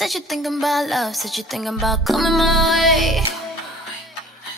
Said you thinking about love, said you thinking about coming my way.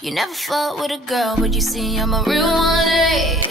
You never fought with a girl, but you see I'm a real one, eh?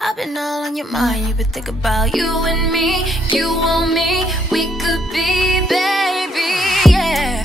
I've been all on your mind, you've been thinking about you and me, you and me, we could be, baby, yeah.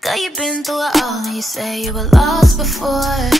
Girl, you've been through it all, and you say you were lost before.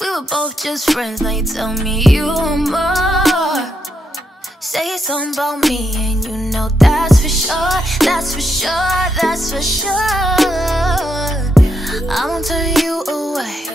We were both just friends, now you tell me you want more. Say something about me, and you know that's for sure, that's for sure, that's for sure. I won't turn you away,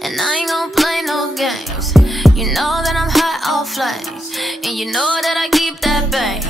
and I ain't gonna play no games. You know that I'm hot off flames, and you know that I keep that bang.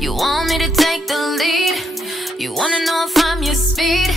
You want me to take the lead, you wanna know if I'm your speed.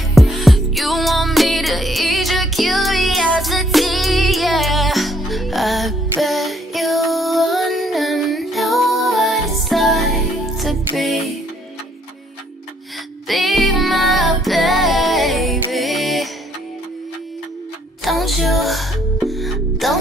You want me to ease your curiosity, yeah.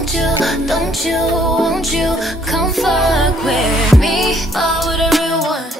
Don't you, don't you, won't you come fuck with me? Fuck with a real one.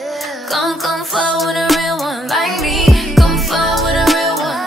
Come, come fuck with a real one like me. Come fuck with a real one.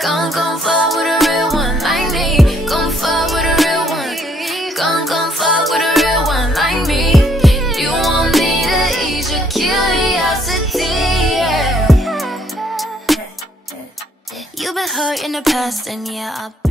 Come, come fuck with a real one like me. Come fuck with a real one. Come, come fuck with a real one like me. You want me to ease your curiosity, yeah. You've been hurt in the past, and yeah, same.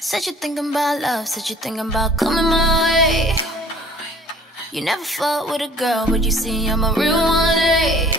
Said you're thinking about love, said you're thinking about coming my way. You never fought with a girl, but you see I'm a real one, eh?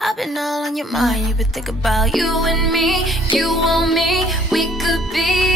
I've been all on your mind, you've been thinking about you and me, you and me, we could be,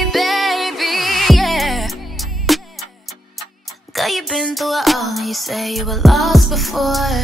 through it all, and you say you were lost before.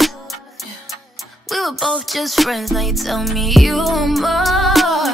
We were both just friends, now you tell me you want more.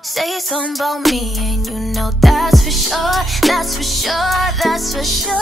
Say something about me, and you know that's for sure, that's for sure, that's for sure.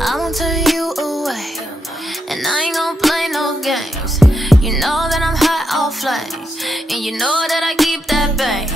I won't turn you away, and I ain't gonna play no games. You know that I'm hot off flames, and you know that I keep that bang.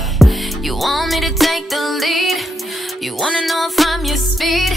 You want me to take the lead, you wanna know if I'm your speed.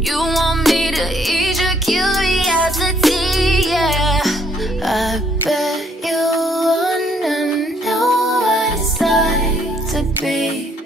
You want me to ease your curiosity, yeah. I bet you wanna know what it's like to be,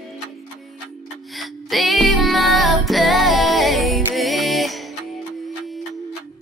be my baby.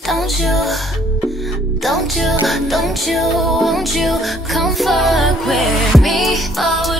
Don't you, don't you, don't you, won't you come fuck with me? Fuck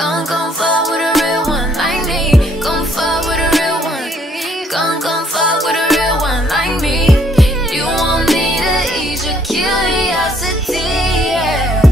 Fuck with a real one like me. Fuck with a real one. Fuck with a real one like me. You want me to ease your curiosity, yeah.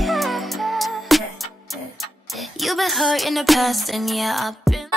You've been hurt in the past, and yeah, I've been.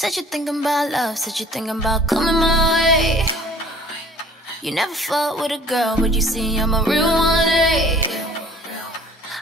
Said you thinking about love, said you thinking about coming my way. You never fought with a girl, but you see I'm a real one, eh?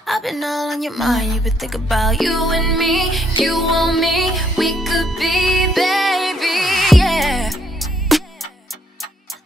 I've been all on your mind, you've been thinking about you and me, you want me, we could be, baby, yeah.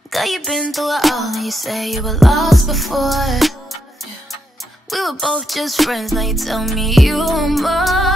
Girl, you've been through it all, and you say you were lost before. We were both just friends, now you tell me you want more.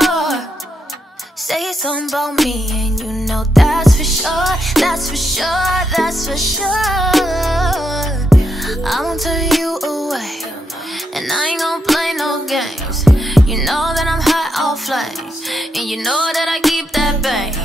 Say something about me, and you know that's for sure, that's for sure, that's for sure. I won't turn you away, and I ain't gonna play no games. You know that I'm hot off flames, and you know that I keep that bang.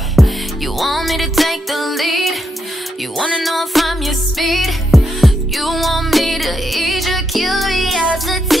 You want me to take the lead, you wanna know if I'm your speed. You want me to ease your curiosity,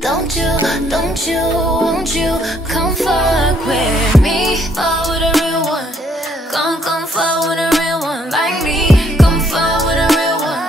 Don't you, don't you, won't you come fuck with me? Fall with a real one. Come, come fuck with a real one like me. Come fuck with a real one.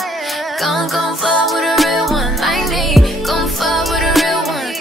Come, come fuck with a real one like me. Come fuck with a real one.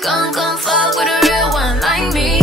Come, come fuck with a real one like me.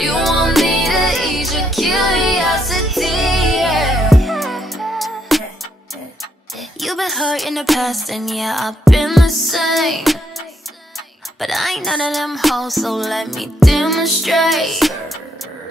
You want me to ease your curiosity? Yeah. You've been hurt in the past, and yeah, I've been the same. But I ain't none of them hoes, so let me demonstrate.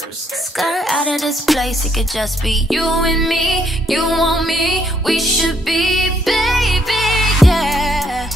Skirt out of this place, it could just be you and me. You want me, we should be baby, yeah.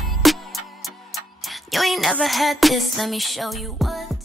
You ain't never had this, let me show you what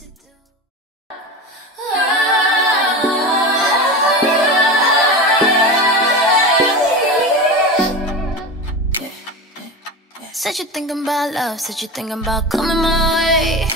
Said you thinking about love, said you thinking about coming my way.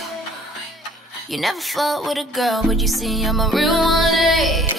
You never fought with a girl, but you see I'm a real one. eh?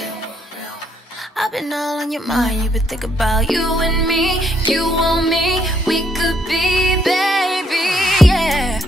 I've been all on your mind, you've been thinking about you and me, you and me, we could be baby, yeah.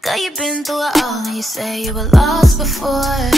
Girl, you've been through it all, and you say you were lost before.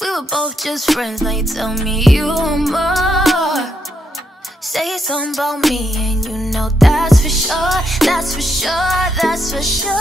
We were both just friends, now you tell me you want more. Say something about me, and you know that's for sure. That's for sure. That's for sure.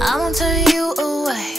I won't turn you away,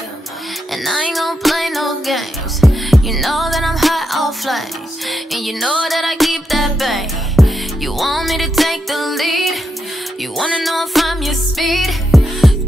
and I ain't gonna play no games. You know that I'm hot off flames, and you know that I keep that bang. You want me to take the lead? You wanna know if I'm your speed?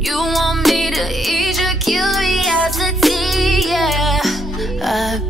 You want me to ease your curiosity? Yeah, I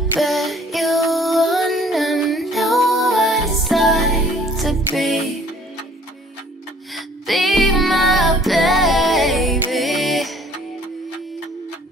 be my baby.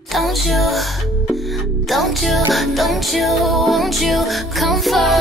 Don't you, don't you, don't you, won't you come fuck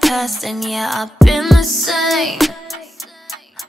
the past, and yeah, I've been the same.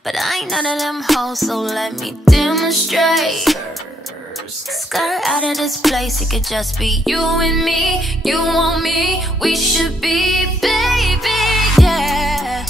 But I ain't none of them hoes, so let me demonstrate. Skirt out of this place, it could just be you and me. You want me, we should be baby, yeah.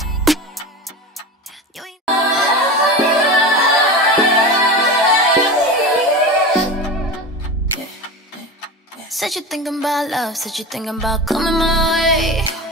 Said you thinking about love, said you thinking about coming my way.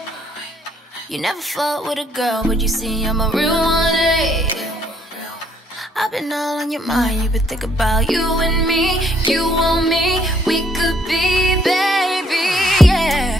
You never fought with a girl, but you see I'm a real one. eh? I've been all on your mind, you been thinking about you and me, you want me, we could be baby, yeah.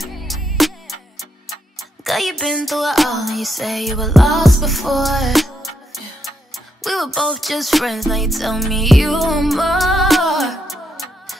Girl, you've been through it all, and you say you were lost before. We were both just friends, now you tell me you want more.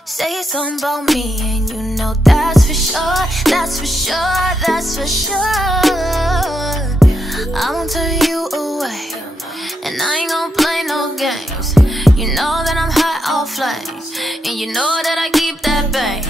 Say something about me, and you know sure. That's for sure. That's for sure. I won't turn you away, and I ain't gonna play no games. You know that I'm hot off flames, and you know that I keep that bang.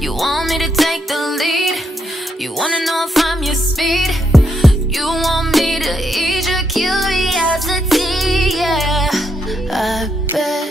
You want me to take the lead? You wanna know if I'm your speed? You want me to ease your curiosity? Yeah, I bet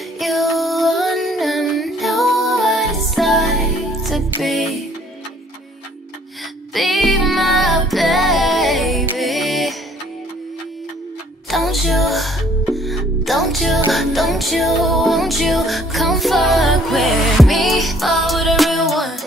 don't you, don't you, won't you come fuck with me? Fuck with a real one.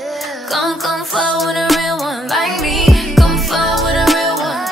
Come, come fuck with a real one like me. Come fuck with a real one.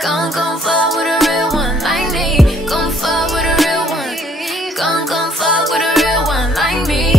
Come, come fuck with a real one like me. Come fuck with a real one. Come, come fuck with a real one like me.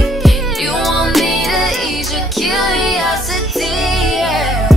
You want me to ease your curiosity, yeah.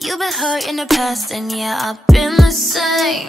You've been hurt in the past, and yeah, I've been the same.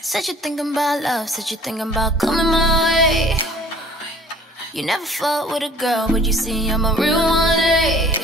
Said you thinking about love, said you thinking about coming my way. You never fought with a girl, but you see I'm a real one. eh?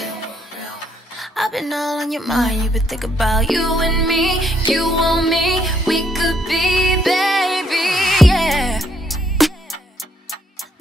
I've been all on your mind, you've been thinking about you and me, you and me, we could be baby,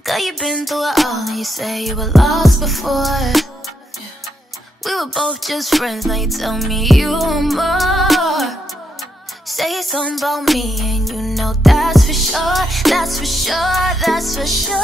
Girl, you've been through it all, and you say you were lost before. We were both just friends, now you tell me you want more. Say something about me, and you know that's for sure. That's for sure. That's for sure.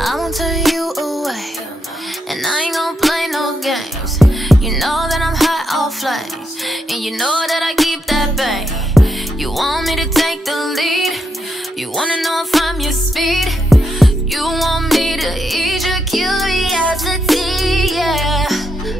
I won't turn you away, and I ain't gonna play no games. You know that I'm hot off flames, and you know that I keep that bang. You want me to take the lead, you wanna know if I'm your speed. You want me to ease your curiosity, yeah.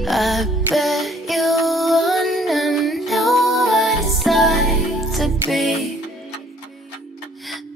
I bet you wanna know what it's like to be,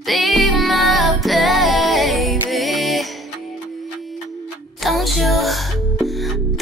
be my baby. Don't you,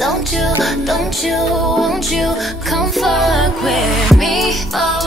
don't you, don't you, won't you come fuck with me? Fuck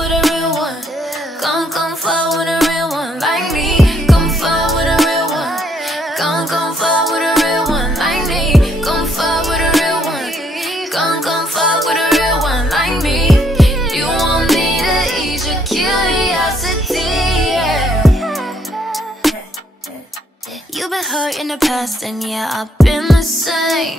Hurt in the past, and yeah, I've been the same.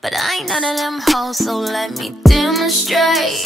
But I ain't none of them hoes, so let me demonstrate.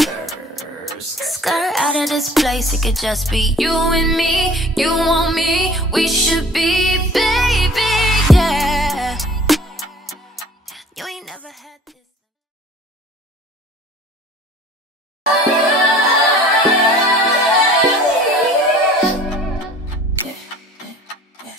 Skirt out of this place, it could just be you and me. You want me, we should be, baby, yeah. You ain't never had this.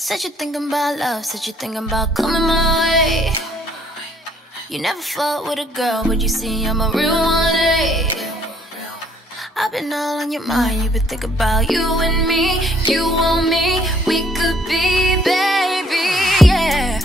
Said you thinking about love, said you thinking about coming my way. You never fought with a girl, but you see I'm a real one, eh? I've been all on your mind, you've been thinking about you and me. You want me, we could be, baby, yeah.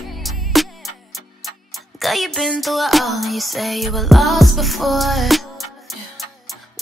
Girl, you've been through it all, and you say you were lost before.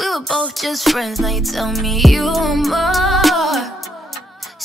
We were both just friends, now you tell me you want more.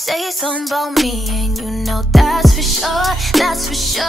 Say something about me, and you know that's for sure. That's for sure,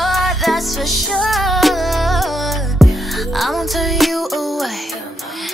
that's for sure. I won't turn you away,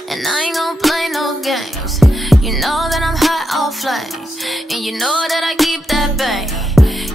and I ain't gonna play no games. You know that I'm hot off flames, and you know that I keep that bang.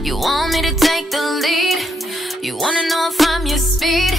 You want me to take the lead, you wanna know if I'm your speed.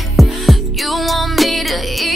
You want me to ease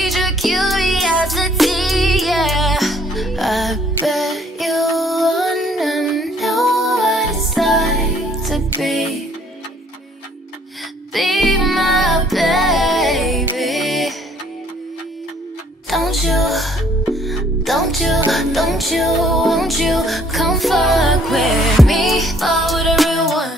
you, don't you, won't you come fuck with me? Fuck with a real one.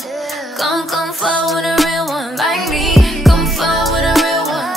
Come, come fuck with a real one like me. Come fuck with a real one.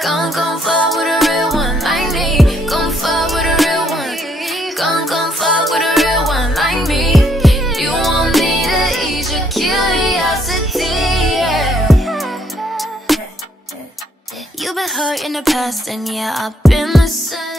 Come, come fuck with a real one like me. Come fuck with a real one. Come, come fuck with a real one like me. You want me to ease your curiosity, yeah. You've been hurt in the past, and yeah, I've been same.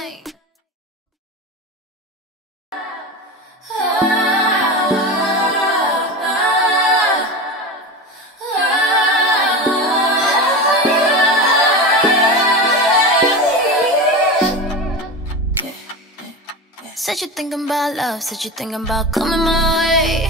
Said you thinking about love, said you thinking about coming my way.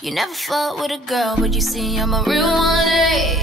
You never fought with a girl, but you see I'm a real one, eh?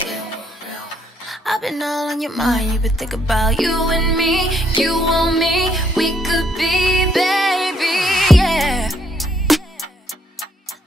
I've been all on your mind, you've been thinking about you and me. You want me, we could be, baby, yeah.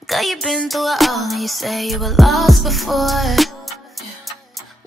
Girl, you've been through it all, and you say you were lost before.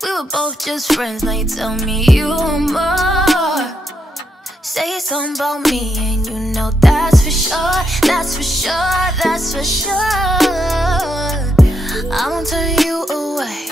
We were both just friends, now you tell me you want more. Say something about me, and you know that's for sure. That's for sure, that's for sure. I won't turn you away,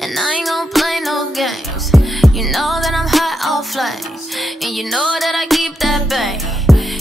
and I ain't gonna play no games. You know that I'm hot off flames, and you know that I keep that bang.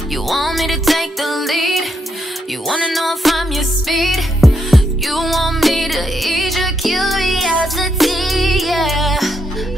You want me to take the lead, you wanna know if I'm your speed. You want me to ease your curiosity, yeah.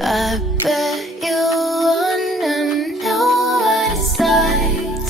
I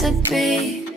to be,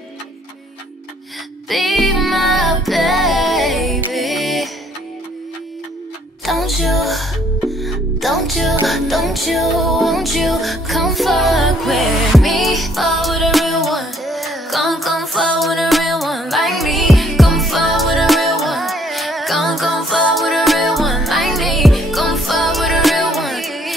be my baby. Don't you, don't you, don't you, won't you come fuck with me? Fuck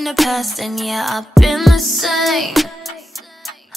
in the past, and yeah, I've been the same.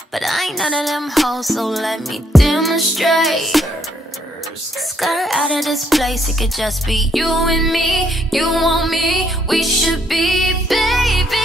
But I ain't none of them hoes, so let me demonstrate. Skirt out of this place, it could just be you and me. You want me, we should be baby.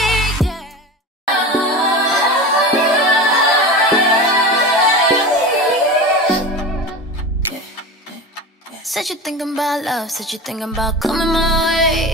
Said you thinking about love, said you thinking about coming my way.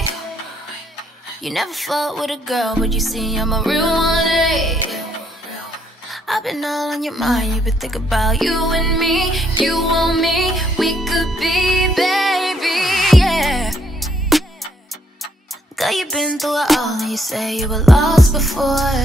You never fought with a girl, but you see I'm a real one. Eh? I've been all on your mind, you've been thinking about you and me. You want me, we could be, baby, yeah. Girl, you've been through it all, and you say you were lost before.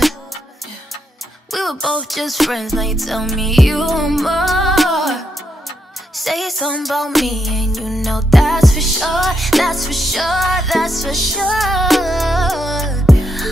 We were both just friends, now you tell me you want more. Say something about me, and you know that's for sure, that's for sure, that's for sure.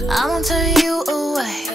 I won't turn you away,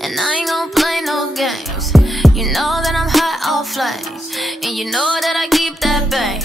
and I ain't gonna play no games. You know that I'm hot off flames, and you know that I keep that bang.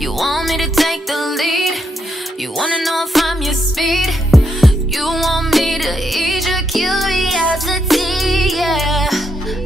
You want me to take the lead, you wanna know if I'm your speed. You want me to eat your curiosity, yeah.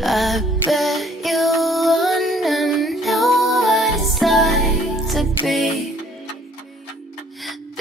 I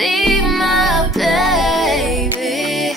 be my baby.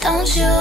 Don't you,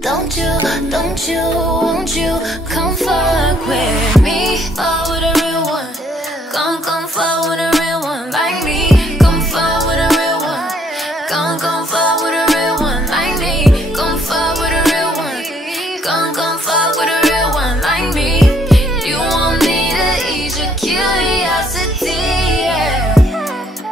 don't you, don't you, won't you come fuck with me? With a real one, come, come fuck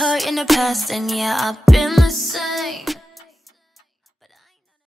hurt in the past, and yeah, I've been the same.